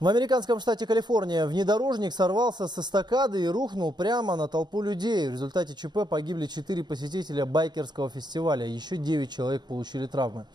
В американском штате Калифорния внедорожник сорвался с эстакады и рухнул прямо на толпу людей. В результате ЧП погибли четыре посетителя байкерского фестиваля. Еще девять человек получили травмы.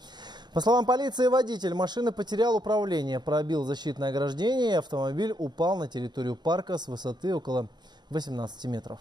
По словам полиции, водитель машины потерял управление, пробил защитное ограждение и автомобиль упал на территорию парка с высоты около 18 метров.